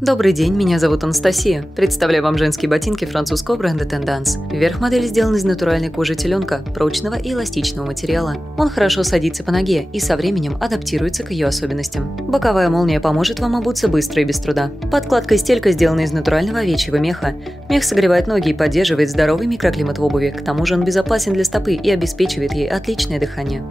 Добрый день, меня зовут Анастасия. Представляю вам женские ботинки французского бренда Tendance. Верх модели сделан из натуральной кожи теленка, прочного и эластичного материала. Он хорошо садится по ноге и со временем адаптируется к ее особенностям. Боковая молния поможет вам обуться быстро и без труда. Подкладка и стелька сделаны из натурального овечьего меха. Мех согревает ноги и поддерживает здоровый микроклимат в обуви. К тому же он безопасен для стопы и обеспечивает ей отличное дыхание.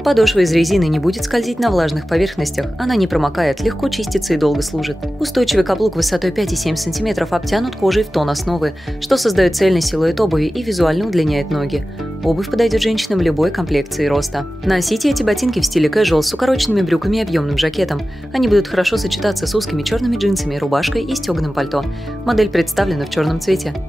Подошва из резины не будет скользить на влажных поверхностях, она не промокает, легко чистится и долго служит. Устойчивый каблук высотой высотой 5,7 см обтянут кожей в тон основы, что создает цельный силуэт обуви и визуально удлиняет ноги. Обувь подойдет женщинам любой комплекции роста. Носите эти ботинки в стиле casual с укороченными брюками и объемным жакетом. Они будут хорошо сочетаться с узкими черными джинсами, рубашкой и стеганым пальто. Модель представлена в черном цвете.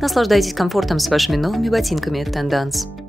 Наслаждайтесь комфортом с вашими новыми ботинками Tendance.